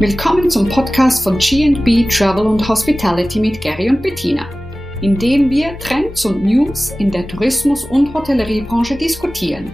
Willkommen zum Podcast von GB Travel und Hospitality mit Gary und Bettina, in dem wir Trends und News in der Tourismus- und Hotelleriebranche diskutieren.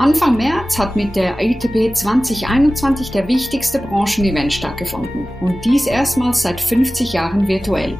Anfang März hat mit der ITB 2021 der wichtigste Branchenevent stattgefunden und dies erstmals seit 50 Jahren virtuell.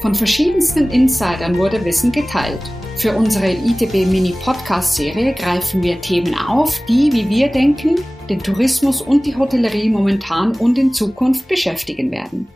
Von verschiedensten Insidern wurde Wissen geteilt. Für unsere ITB Mini Podcast Serie greifen wir Themen auf, die, wie wir denken, den Tourismus und die Hotellerie momentan und in Zukunft beschäftigen werden.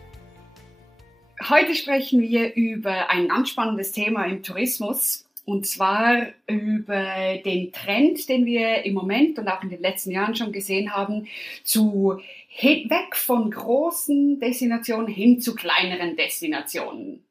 Heute sprechen wir über ein ganz spannendes Thema im Tourismus und zwar über den Trend, den wir im Moment und auch in den letzten Jahren schon gesehen haben, zu weg von großen Destinationen hin zu kleineren Destinationen.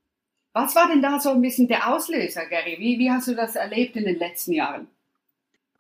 Was war denn da so ein bisschen der Auslöser, Gary? Wie, wie hast du das erlebt in den letzten Jahren?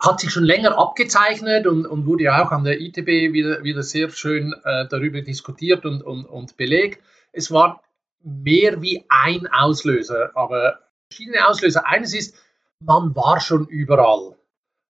Hat sich schon länger abgezeichnet und, und wurde ja auch an der ITB wieder, wieder sehr schön äh, darüber diskutiert und, und, und belegt. Es war mehr wie ein Auslöser, aber verschiedene Auslöser. Eines ist, man war schon überall.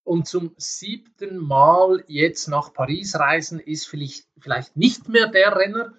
Und zum siebten Mal jetzt nach Paris reisen ist vielleicht, vielleicht nicht mehr der Renner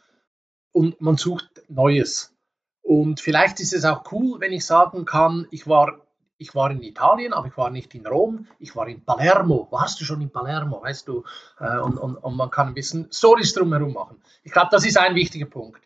und man sucht Neues. Und vielleicht ist es auch cool, wenn ich sagen kann, ich war ich war in Italien, aber ich war nicht in Rom, ich war in Palermo. Warst du schon in Palermo, weißt du? Äh, und, und, und man kann ein bisschen Stories drumherum machen. Ich glaube, das ist ein wichtiger Punkt.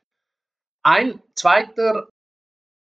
Ein zweiter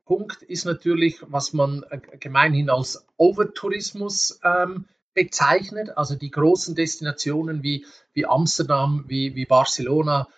Punkt ist natürlich, was man äh, gemeinhin als Overtourismus ähm, bezeichnet, also die großen Destinationen wie, wie Amsterdam, wie, wie Barcelona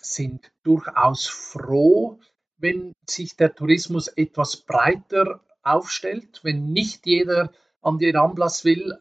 sind durchaus froh, wenn sich der Tourismus etwas breiter aufstellt, wenn nicht jeder an die Ramblas will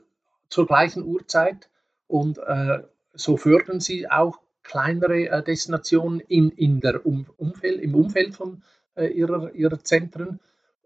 zur gleichen Uhrzeit. Und äh, so fördern sie auch kleinere äh, Destinationen in, in der um Umfeld, im Umfeld von äh, ihrer, ihrer Zentren.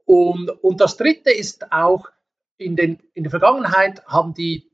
Und, und das Dritte ist auch, in, den, in der Vergangenheit haben die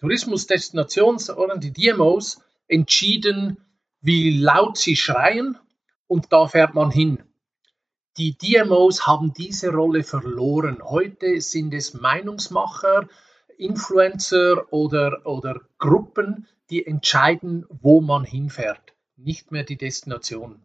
Tourismusdestinations- oder die DMOs entschieden, wie laut sie schreien und da fährt man hin. Die DMOs haben diese Rolle verloren. Heute sind es Meinungsmacher, Influencer oder, oder Gruppen, die entscheiden, wo man hinfährt, nicht mehr die Destination.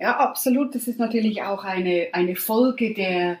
Ja, absolut. Das ist natürlich auch eine, eine Folge der,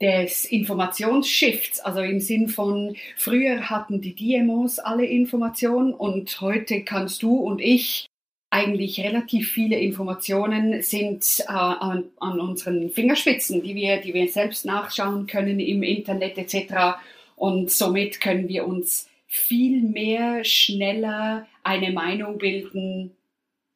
des Informationsshifts, also im Sinn von früher hatten die DMOs alle Informationen und heute kannst du und ich eigentlich relativ viele Informationen sind äh, an, an, unseren Fingerspitzen, die wir, die wir selbst nachschauen können im Internet etc. Und somit können wir uns viel mehr schneller eine Meinung bilden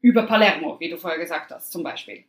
über Palermo, wie du vorher gesagt hast, zum Beispiel.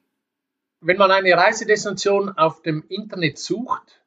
Wenn man eine Reisedestination auf dem Internet sucht,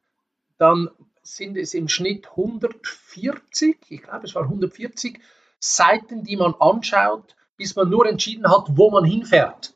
dann sind es im Schnitt 140, ich glaube es war 140 Seiten, die man anschaut, bis man nur entschieden hat, wo man hinfährt.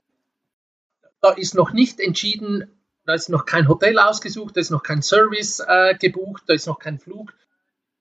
Da ist noch nicht entschieden, da ist noch kein Hotel ausgesucht, da ist noch kein Service äh, gebucht, da ist noch kein Flug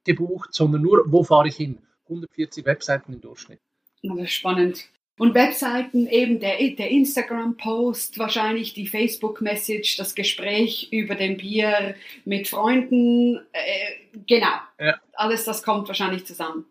gebucht, sondern nur, wo fahre ich hin. 140 Webseiten im Durchschnitt. Das ist spannend. Und Webseiten, eben der, der Instagram-Post, wahrscheinlich die Facebook-Message, das Gespräch über den Bier mit Freunden, äh, genau. Ja. Alles das kommt wahrscheinlich zusammen.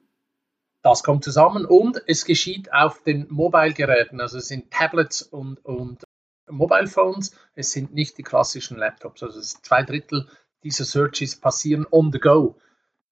Das kommt zusammen und es geschieht auf den Mobile-Geräten, also es sind Tablets und, und Mobile Phones, es sind nicht die klassischen Laptops. Also zwei Drittel dieser Searches passieren on the go.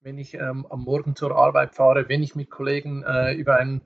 Wenn ich ähm, am Morgen zur Arbeit fahre, wenn ich mit Kollegen äh, über einen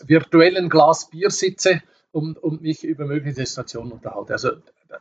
virtuellen Glas Bier sitze und, und mich über mögliche Destinationen unterhalte. Also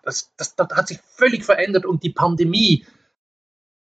das, das, das hat sich völlig verändert und die Pandemie,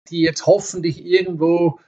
die jetzt hoffentlich irgendwo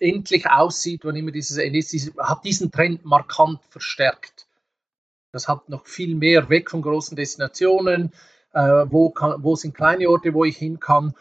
endlich aussieht, wann immer dieses Ende ist, hat diesen Trend markant verstärkt. Das hat noch viel mehr weg von großen Destinationen. Äh, wo, kann, wo sind kleine Orte, wo ich hin kann?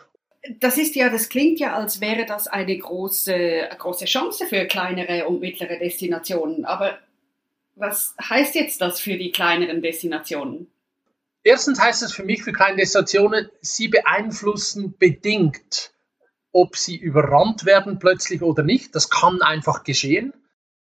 Das ist ja, das klingt ja, als wäre das eine große, große Chance für kleinere und mittlere Destinationen. Aber was heißt jetzt das für die kleineren Destinationen? Erstens heißt es für mich, für kleine Destinationen, sie beeinflussen bedingt ob sie überrannt werden plötzlich oder nicht. Das kann einfach geschehen.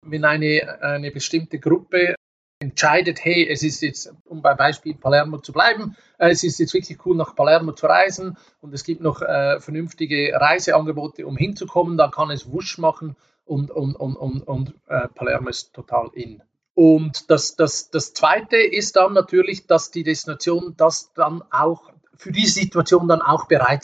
Wenn eine, eine bestimmte Gruppe entscheidet, hey, es ist jetzt, um beim Beispiel Palermo zu bleiben, äh, es ist jetzt wirklich cool, nach Palermo zu reisen und es gibt noch äh, vernünftige Reiseangebote, um hinzukommen, dann kann es wusch machen und, und, und, und, und äh, Palermo ist total in. Und das, das, das Zweite ist dann natürlich, dass die Destination das dann auch für diese Situation dann auch bereit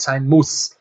sein muss.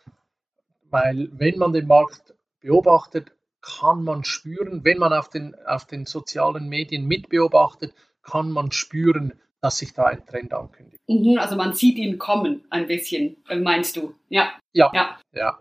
Weil wenn man den Markt beobachtet, kann man spüren, wenn man auf den, auf den sozialen Medien mitbeobachtet, kann man spüren, dass sich da ein Trend ankündigt. Mhm, also man sieht ihn kommen ein bisschen, äh, meinst du? Ja. Ja. ja. ja.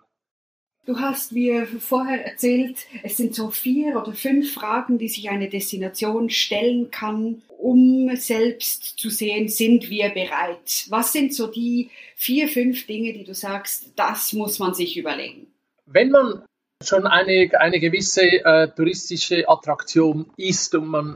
Du hast mir vorher erzählt, es sind so vier oder fünf Fragen, die sich eine Destination stellen kann, um selbst zu sehen, sind wir bereit? Was sind so die vier, fünf Dinge, die du sagst, das muss man sich überlegen? Wenn man schon eine, eine gewisse äh, touristische Attraktion ist und man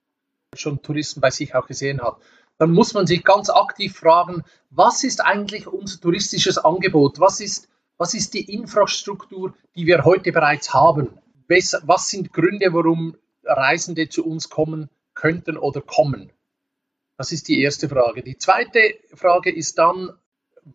schon Touristen bei sich auch gesehen hat, dann muss man sich ganz aktiv fragen, was ist eigentlich unser touristisches Angebot? Was ist, was ist die Infrastruktur, die wir heute bereits haben? Was sind Gründe, warum Reisende zu uns kommen könnten oder kommen? Das ist die erste Frage. Die zweite Frage ist dann,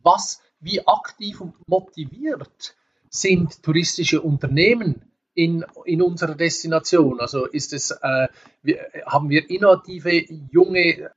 was, wie aktiv und motiviert sind touristische Unternehmen in, in unserer Destination? Also ist es, äh, wir, haben wir innovative junge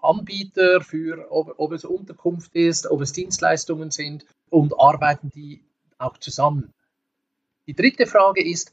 Anbieter für, ob, ob es Unterkunft ist, ob es Dienstleistungen sind und arbeiten die auch zusammen? Die dritte Frage ist,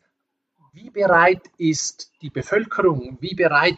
wie bereit ist die Bevölkerung, wie bereit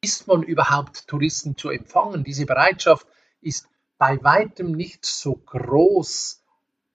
ist man überhaupt Touristen zu empfangen? Diese Bereitschaft ist bei weitem nicht so groß,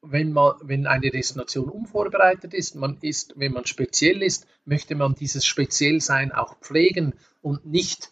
wenn, man, wenn eine Destination unvorbereitet ist. Man ist, wenn man speziell ist, möchte man dieses Speziellsein auch pflegen und nicht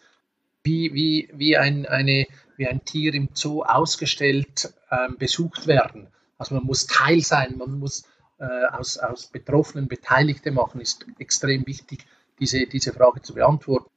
wie, wie, wie, ein, eine, wie ein Tier im Zoo ausgestellt ähm, besucht werden. Also man muss Teil sein, man muss äh, aus, aus Betroffenen Beteiligte machen, ist extrem wichtig, diese, diese Frage zu beantworten,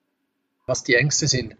was die Ängste sind.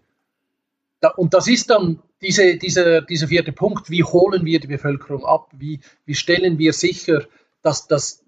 Da, und das ist dann diese, dieser, dieser vierte Punkt, wie holen wir die Bevölkerung ab, wie, wie stellen wir sicher, dass, dass,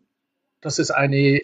dass, es eine,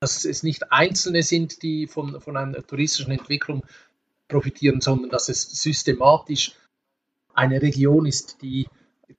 dass es nicht Einzelne sind, die von, von einer touristischen Entwicklung profitieren, sondern dass es systematisch eine Region ist, die,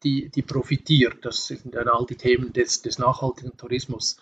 die, die profitiert. Das sind dann all die Themen des, des nachhaltigen Tourismus.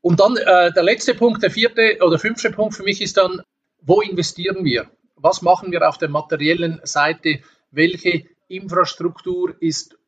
Und dann äh, der letzte Punkt, der vierte oder fünfte Punkt für mich ist dann, wo investieren wir? Was machen wir auf der materiellen Seite? Welche Infrastruktur ist,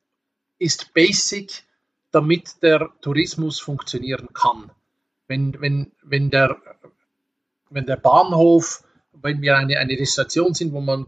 ist basic, damit der Tourismus funktionieren kann? Wenn, wenn, wenn, der, wenn der Bahnhof wenn wir eine, eine Destination sind, wo man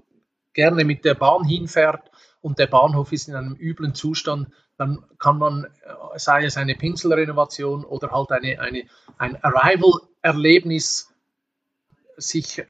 gerne mit der Bahn hinfährt und der Bahnhof ist in einem üblen Zustand, dann kann man, äh, sei es eine Pinselrenovation oder halt eine, eine, ein Arrival-Erlebnis sich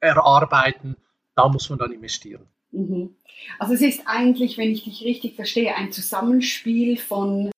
erarbeiten, da muss man dann investieren. Mhm. Also es ist eigentlich, wenn ich dich richtig verstehe, ein Zusammenspiel von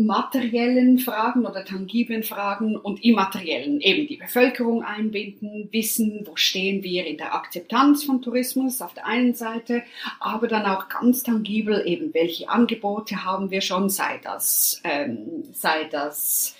materiellen Fragen oder tangiblen Fragen und immateriellen, eben die Bevölkerung einbinden, wissen, wo stehen wir in der Akzeptanz von Tourismus auf der einen Seite, aber dann auch ganz tangibel eben, welche Angebote haben wir schon, sei das, ähm, sei das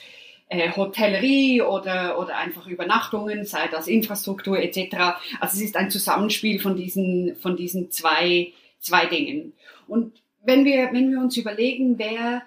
äh, Hotellerie oder, oder einfach Übernachtungen, sei das Infrastruktur etc. Also es ist ein Zusammenspiel von diesen, von diesen zwei, zwei Dingen. Und wenn wir, wenn wir uns überlegen, wer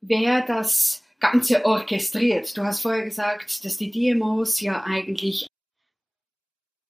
wer das Ganze orchestriert. Du hast vorher gesagt, dass die DMOs ja eigentlich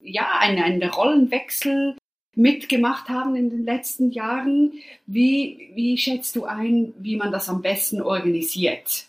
ja, einen, einen Rollenwechsel mitgemacht haben in den letzten Jahren. Wie, wie schätzt du ein, wie man das am besten organisiert?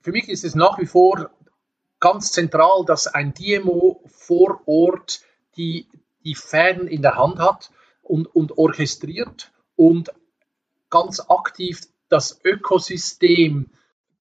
Für mich ist es nach wie vor ganz zentral, dass ein DMO vor Ort die, die Fäden in der Hand hat und, und orchestriert und ganz aktiv das Ökosystem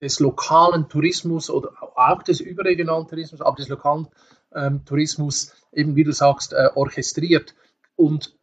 des lokalen Tourismus oder auch des überregionalen Tourismus, aber des lokalen ähm, Tourismus, eben wie du sagst, äh, orchestriert. Und,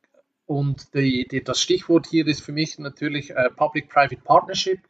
und die, die, das Stichwort hier ist für mich natürlich äh, Public-Private Partnership.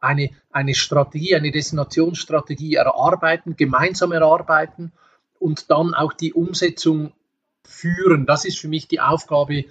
Eine, eine Strategie, eine Destinationsstrategie erarbeiten, gemeinsam erarbeiten und dann auch die Umsetzung führen. Das ist für mich die Aufgabe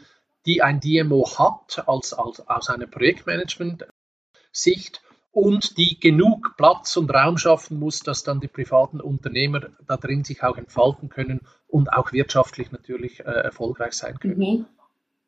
die ein DMO hat als, als, aus einer Projektmanagement-Sicht und die genug Platz und Raum schaffen muss, dass dann die privaten Unternehmer da drin sich auch entfalten können und auch wirtschaftlich natürlich äh, erfolgreich sein können. Mhm.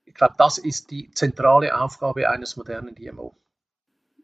Ich glaube, das ist die zentrale Aufgabe eines modernen DMO.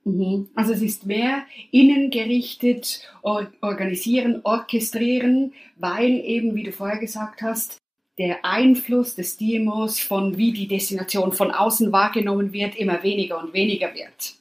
Mhm. Also es ist mehr innengerichtet, or organisieren, orchestrieren, weil eben, wie du vorher gesagt hast, der Einfluss des DMOs von wie die Destination von außen wahrgenommen wird, immer weniger und weniger wird.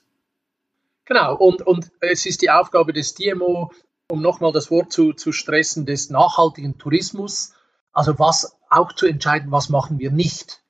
Genau, und, und es ist die Aufgabe des DMO, um nochmal das Wort zu, zu stressen, des nachhaltigen Tourismus, also was auch zu entscheiden, was machen wir nicht.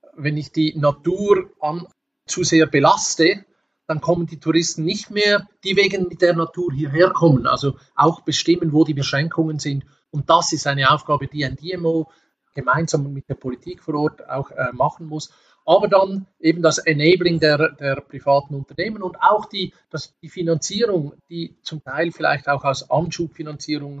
Wenn ich die Natur an, zu sehr belaste, dann kommen die Touristen nicht mehr, die wegen der Natur hierher kommen. Also auch bestimmen, wo die Beschränkungen sind. Und das ist eine Aufgabe, die ein DMO gemeinsam mit der Politik vor Ort auch äh, machen muss. Aber dann eben das Enabling der, der privaten Unternehmen und auch die, das, die Finanzierung, die zum Teil vielleicht auch aus Anschubfinanzierung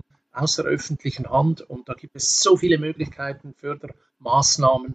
aus der öffentlichen Hand. Und da gibt es so viele Möglichkeiten, Fördermaßnahmen,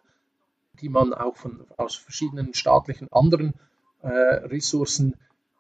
die man auch von, aus verschiedenen staatlichen anderen äh, Ressourcen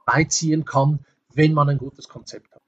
beiziehen kann, wenn man ein gutes Konzept hat.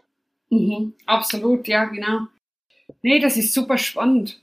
Mhm, absolut, ja, genau. Nee, das ist super spannend.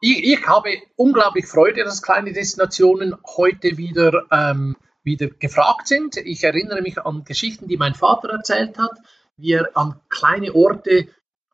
Ich, ich, habe unglaublich Freude, dass kleine Destinationen heute wieder, ähm, wieder gefragt sind. Ich erinnere mich an Geschichten, die mein Vater erzählt hat, wie er an kleine Orte,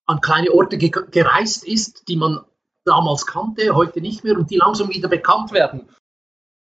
an kleine Orte ge gereist ist, die man damals kannte, heute nicht mehr und die langsam wieder bekannt werden.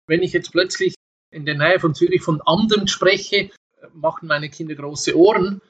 Wenn ich jetzt plötzlich in der Nähe von Zürich von anderen spreche, machen meine Kinder große Ohren.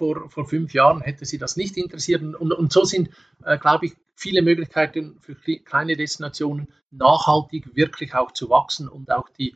Vor, vor fünf Jahren hätte sie das nicht interessiert. Und, und so sind, äh, glaube ich, viele Möglichkeiten für kleine Destinationen nachhaltig wirklich auch zu wachsen und auch die,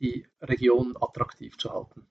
die Region attraktiv zu halten.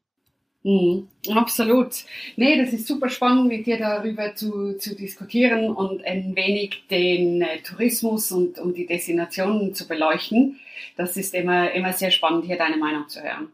Mhm, absolut. Nee, das ist super spannend, mit dir darüber zu, zu diskutieren und ein wenig den äh, Tourismus und, und die Destinationen zu beleuchten. Das ist immer, immer sehr spannend, hier deine Meinung zu hören.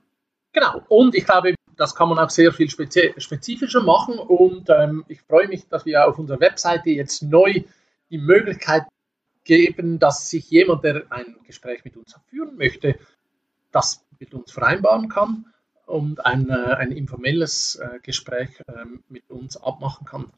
Genau. Und ich glaube, das kann man auch sehr viel spezifischer machen. Und ähm, ich freue mich, dass wir auf unserer Webseite jetzt neu die Möglichkeit geben, dass sich jemand, der ein Gespräch mit uns führen möchte, das mit uns vereinbaren kann und ein, äh, ein informelles äh, Gespräch ähm, mit uns abmachen kann.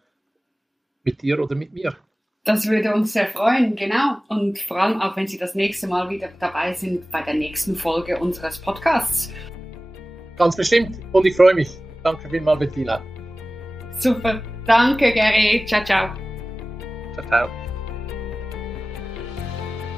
Mit dir oder mit mir. Das würde uns sehr freuen, genau. Und vor allem auch, wenn Sie das nächste Mal wieder dabei sind bei der nächsten Folge unseres Podcasts. Ganz bestimmt. Und ich freue mich. Danke vielmals, Bettina. Super. Danke, Gary. Ciao, ciao. Ciao, ciao.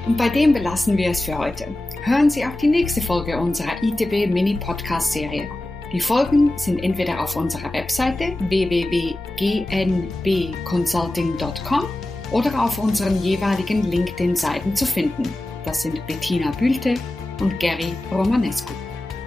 Und bei dem belassen wir es für heute hören Sie auch die nächste Folge unserer ITB Mini Podcast Serie. Die Folgen sind entweder auf unserer Webseite www.gnbconsulting.com oder auf unseren jeweiligen LinkedIn-Seiten zu finden. Das sind Bettina Bülte und Gary Romanescu.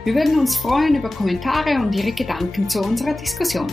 Wir würden uns freuen über Kommentare und Ihre Gedanken zu unserer Diskussion.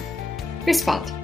Bis bald!